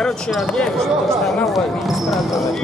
Короче, объявишь, что нового администратора.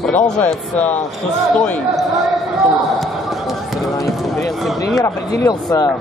Продолжается шестой тур конференции «Премьер». Определился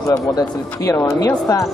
уже обладатель первого места.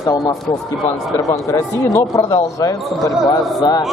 Стал Московский банк Сбербанка России, но продолжается борьба за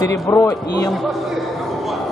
серебро и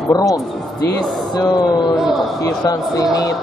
бронзу. Здесь э, неплохие шансы имеет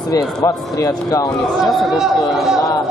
спецсвязь. 23 очка у них сейчас идут э, на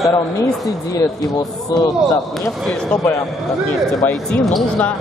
втором месте, делят его с Татнефтью. Чтобы Татнефть обойти, нужно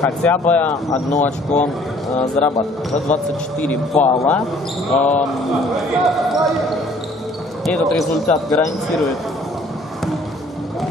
хотя бы одно очко э, зарабатывать. Уже 24 балла. Эм, этот результат гарантирует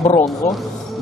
бронзу.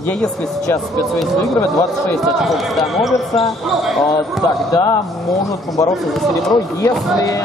Я, если сейчас спецсвязь выигрывает, 26 очков становится, э, тогда может побороться за серебро, если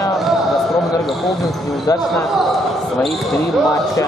Газпром Энергохолдинг неудачно свои три матча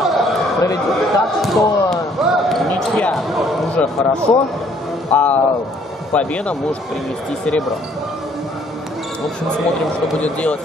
проведет. Так что ничья уже хорошо, а победа может принести серебро. В общем, смотрим, что будет делать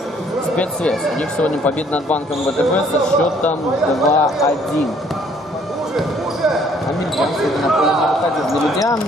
спецсвязь. У них сегодня победа над банком ВТБ со счетом 2-1. Мильян сегодня на поле не выходил. Галидиан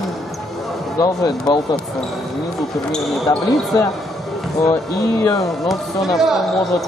продолжает болтаться внизу турнирной таблицы. Э, И ну, все, на что может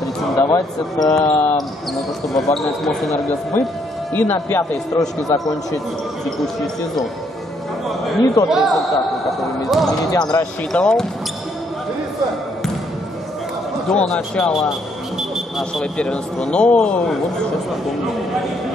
претендовать, это на то, чтобы обогнать Мосэнергосбыт и на пятой строчке закончить текущий сезон. Не тот результат, на который Меридиан рассчитывал до начала нашего первенства, но вот сейчас в таком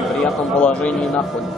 неприятном положении находится.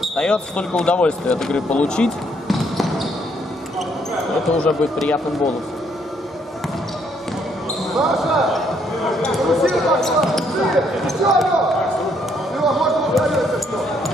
Остается только удовольствие от игры получить. Это уже будет приятным бонусом. Вперед,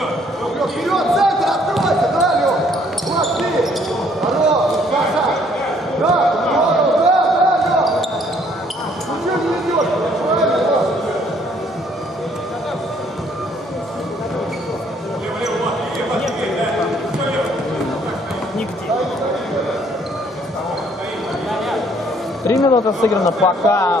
Три минуты сыграно, пока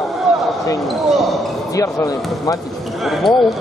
очень сдержанный, прагматичный футбол.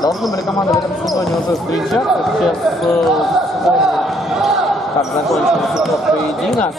Должны были команды в этом сезоне уже встречаться. Сейчас э, как закончился тот поединок.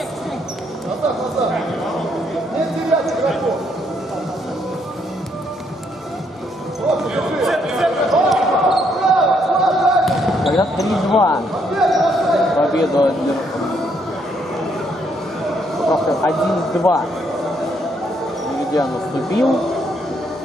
Когда 3-2 победу одержал. Поправка 1-2 Меридиан уступил.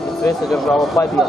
И связь одержала победу.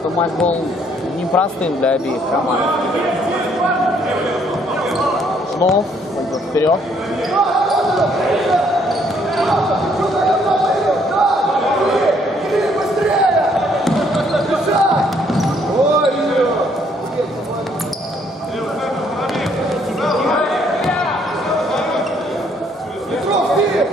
Что матч был непростым для обеих команд. Шнов вперед.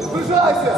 Сближайся!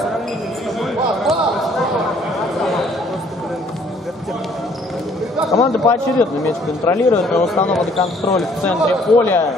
Команда поочередно мяч контролирует, но в основном это контроль в центре поля,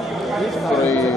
который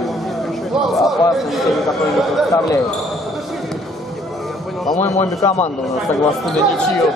опасности никакой не представляет. По-моему, обе команды у нас согласны на ничью.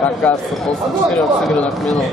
Как кажется, после четырех сыгранных минут.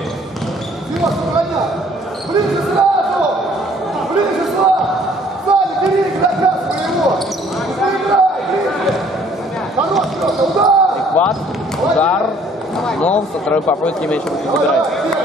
Удар! Хват, удар, но со второй попытки мяч не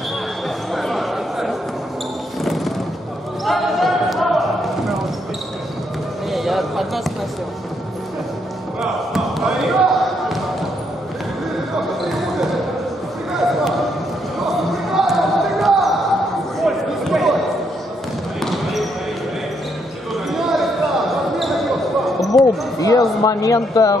момента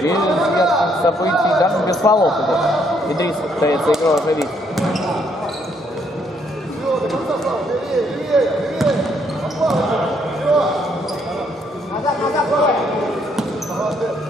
и ярких событий даже ну, без фолов идет. Идрис пытается игру оживить.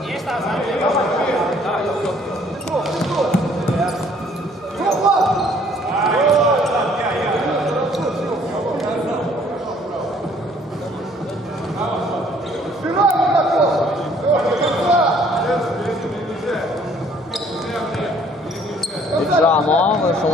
Есть там,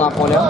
на поле.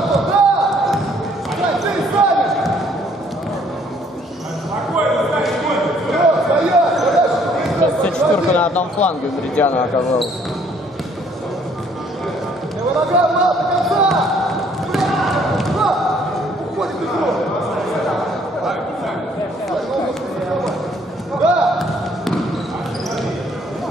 Вся четверка на одном фланге у Меридиана оказалась.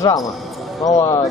Джама. Но ну, а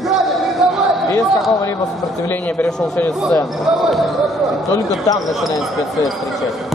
без какого-либо сопротивления перешел через сцену. Только там начинает спецэффект встречаться.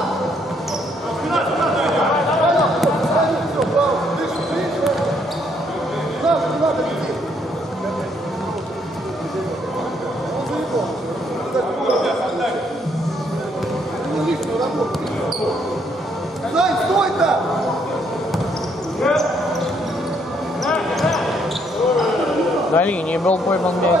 На линии был пойман мяч.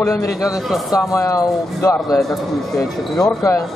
полеометре идет еще самая ударная атакующая четверка.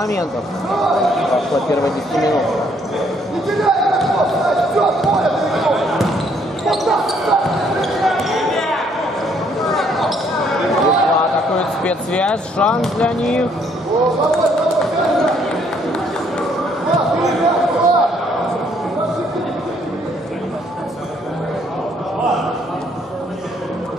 моментов. Прошло первые 10 минут. Не теряй его! Все, поле Литва атакует спецсвязь. Шанс для них.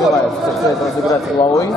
Давай, разыграть головой.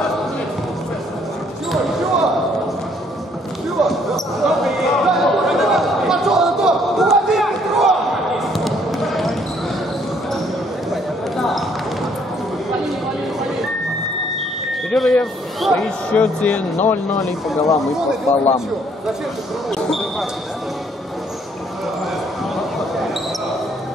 При счете 0-0 и по голам и пополам.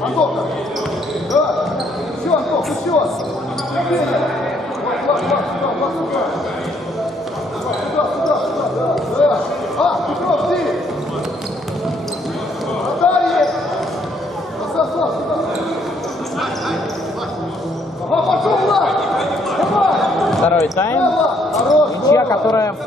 Готово.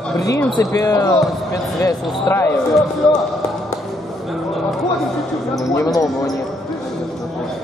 В принципе, спецсвязь устраивает. Ну, немного у них.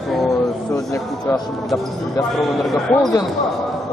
Что все для кучи ошибок, допустим, Газпром Энергохолдинг.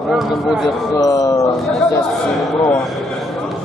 Нужно будет э, взять серебро.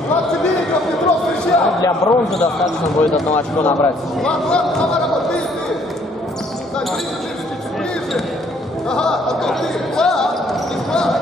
20 минутов, Петров, встречай! Для бронзы достаточно будет одно очко набрать. Ладно, ладно, давай, работай, ты, ты! Сань, ближе, ближе, чуть ближе! Ага, потом ты! Влад! Влад!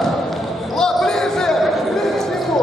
Влад, ближе! Ближе к нему!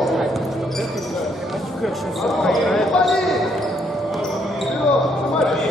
Вали! Все, помогайте!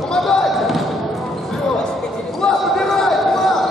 Помогайте! Все! Влад, убирай! Влад!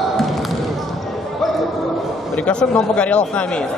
Рикошет, но Погорелов на месте.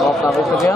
Ног на выходе.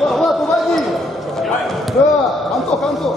Влад, уводи! Да, Антох, Антох!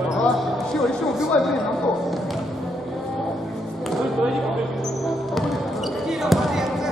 Ага, еще, еще, убивай время, Антох!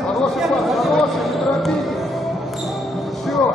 Хороший пас, хороший, не торопитесь! Еще!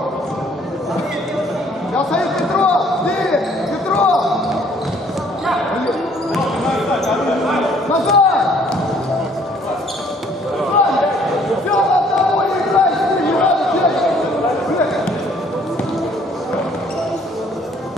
Сейчас стоит Петров! Ты! Петров! Назад! Все, на тобой играй! Не надо здесь! Блядь!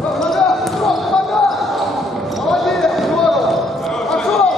Нога! Петров, нога! Молодец! Здорово! Пошел!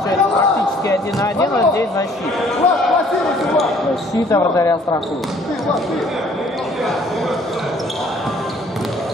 Получается практически один на один, а здесь защита. Влад, Василий, Влад! Защита вратаря ты!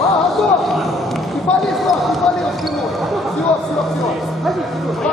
А, готов! Не пали, Влад, не пали в стену! Все, все, все! Ходи!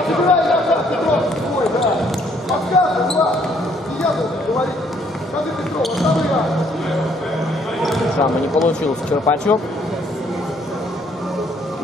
Собирай назад, Петров! Ой, да! Подсказывай, Влад! Не я должен говорить! Скажи, Петров, там играй! Шама не получился черпачок.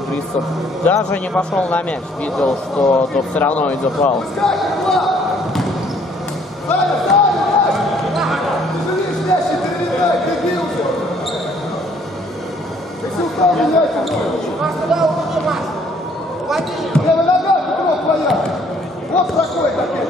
Пристав даже не пошел на мяч. Видел, что тут все равно идет фаул. Скакивай, Твоя! Вот такой капец!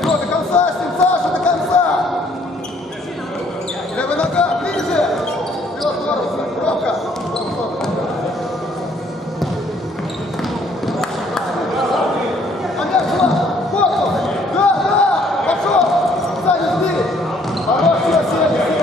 Все, до конца, с ним, Саша, до конца! Левая нога, ближе! Все, здорово, Ромка! А мяч, Влад, вот он! Да, да! Пошел! Саня, здесь! Хорош, все, все, все!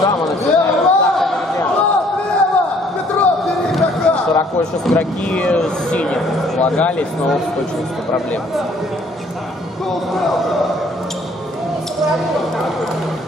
Там он Лево, Влад! Влад, лево! Петров, бери игрока! широко сейчас игроки синих слагались, но с точностью проблем. Кто устал?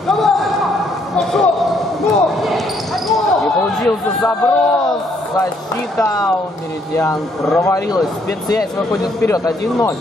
Давай! Пошел! Ну! И получился заброс. Защита у Меридиан провалилась. Спецсвязь выходит вперед. 1-0.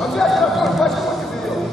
Опять такой, почему не берет?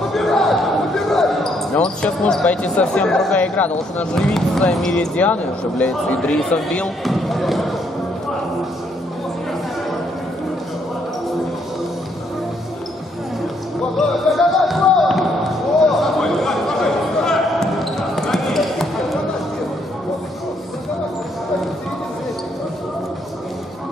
Выбирай! Выбирай! Но вот сейчас может пойти совсем другая игра. Должен оживиться Меридиан. И оживляется Идрисов бил.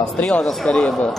Прострел это скорее был.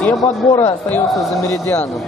Все подборы остаются за меридианом.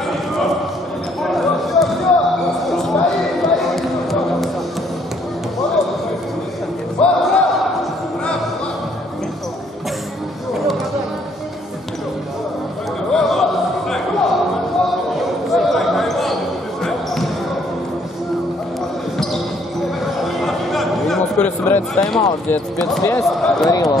Вскоре собирается тайм-аут, где спецсвязь просил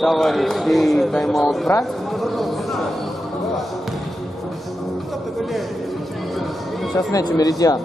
товарищ и тайм-аут брать. Сейчас мяч у Меридиана.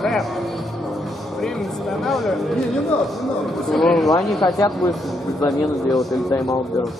Рэп. Время останавливаем. Не, не надо, не надо. Они хотят бы замену сделать или тайм-аут берут.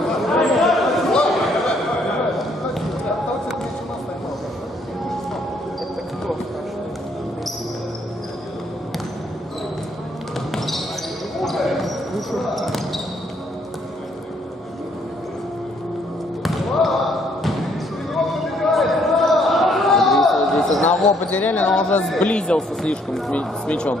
Одного потеряли, но уже сблизился слишком с мячом.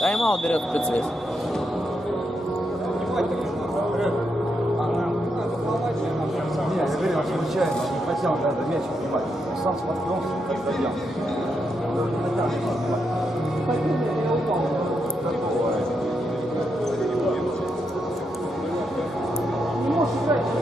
Тайм-аут берет спецсвязь.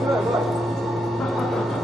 Можно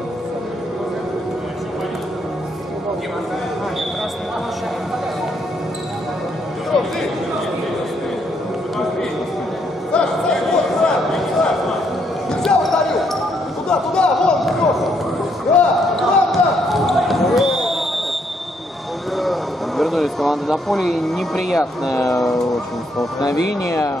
Вернулись команды на поле. Неприятное очень столкновение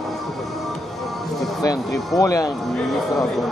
в центре поля. Не сразу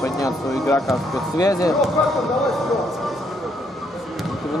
подняться у игрока спецсвязи.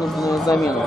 Вынужденная замена.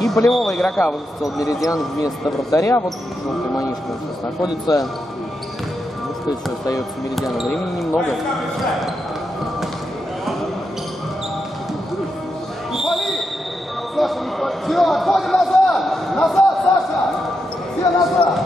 И полевого игрока выпустил Меридиан вместо вратаря. Вот желтый манишка сейчас находится. Ну что еще остается Меридиану? Времени немного. Не пали! Саша, не пали! Все, отходим назад! Назад, Саша! Все назад!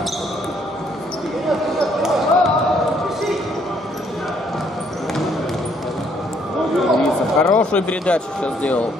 Лисов хорошую передачу сейчас сделал.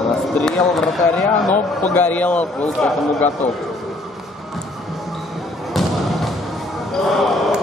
Расстрел вратаря, но Погорелов был к этому готов.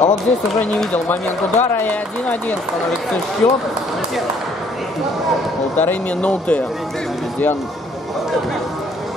А вот здесь уже не видел момент удара, и 1-1 становится счет. Полторы минуты. Медиан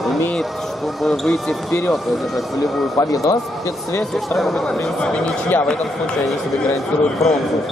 имеет, чтобы выйти вперед и одержать волевую победу. А спецсвязь устраивает, в ничья. В этом случае они себе гарантируют бронзу.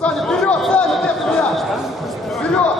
Саня, вперед, Саня, где ты мяч? Вперед!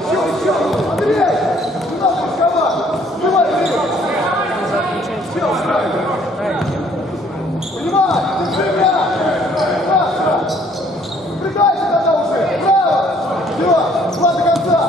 Еще, еще! Андрей! Не надо рисковать! Давай, Андрей! Понимаешь, держи мяч! Саша! Прыгайся тогда уже! Браво! Все, два до конца!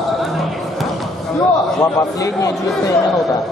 Шла последняя чистая минута.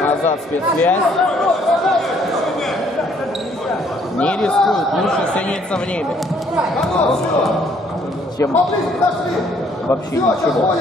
Назад спецсвязь. Не рискует, лучше ценится в небе. Чем вообще ничего.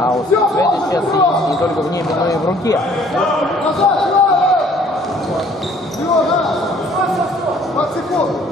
А у спецсвязи сейчас есть не только в небе, но и в руке. Назад, справа. Все, на. 20 секунд.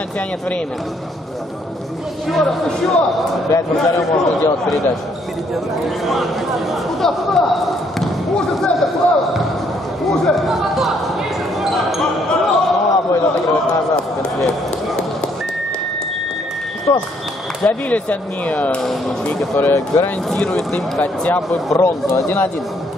Откровенно тянет время. Еще раз, еще. Пять вратарем можно сделать передачу. Туда, туда. Уже центр, справа. Уже. Снова будет отыгрывать назад спецсвязь. Что ж, забились одни э, мячи, которые гарантируют им хотя бы бронзу. 1-1.